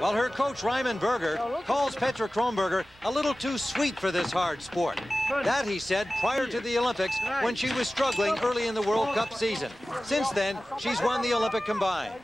Well, her coach, Ryman Berger, calls Petra Kronberger a little too sweet for this hard sport. That, he said, prior to the Olympics when she was struggling early in the World Cup season. Since then, she's won the Olympic combined.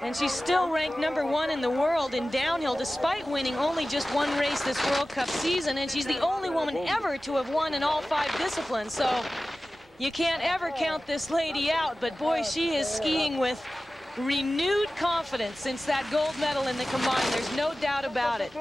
And she's still ranked number one in the world in downhill, despite winning only just one race this World Cup season. And she's the only woman ever to have won in all five disciplines. So you can't ever count this lady out. But boy, she is skiing with renewed confidence since that gold medal in the combined. There's no doubt about it.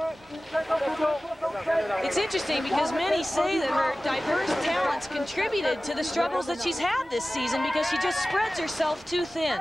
It's interesting because many say that her diverse talents contributed to the struggles that she's had this season because she just spreads herself too thin.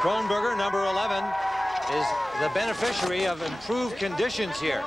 Kronberger, number 11, is the beneficiary of improved conditions here.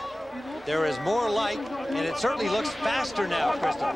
There is more light, and it certainly looks faster now, Kristen.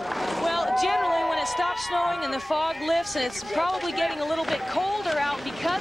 Well, generally, when it stops snowing and the fog lifts and it's probably getting a little bit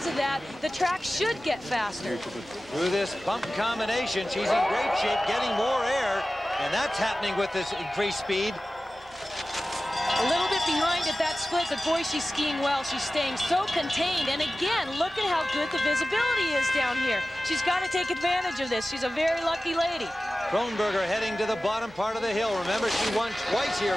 because of that, the track should get faster. Through this bump combination, she's in great shape, getting more air, and that's happening with this increased speed. A little bit behind at that split, but boy, she's skiing well. She's staying so contained. And again, look at how good the visibility is down here. She's got to take advantage of this. She's a very lucky lady. Kronberger heading to the bottom part of the hill. Remember, she won twice here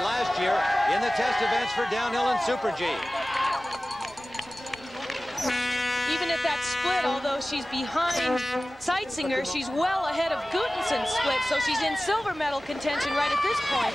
last year in the test events for downhill and Super G. At that split, although she's behind Seizinger, she's well ahead of Gutensohn's split, so she's in silver medal contention right at this point.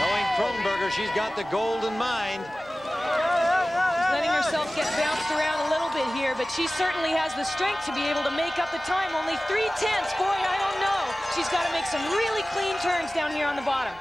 Knowing Kronberger, she's got the gold in mind. She's letting herself get bounced around a little bit here, but she certainly has the strength to be able to make up the time. Only three tenths. Boy, I don't know. She's got to make some really clean turns down here on the bottom.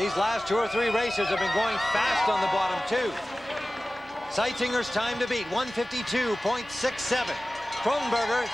These last two or three races have been going fast on the bottom, too. Seizinger's time to beat, 152.67. Kronberger,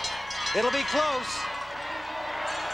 it'll be close.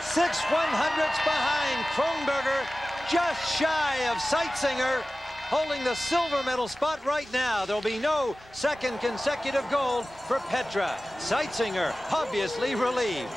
Six one-hundredths behind. Kronberger just shy of Seizinger, holding the silver medal spot right now. There'll be no second consecutive gold for Petra. Seizinger obviously relieved.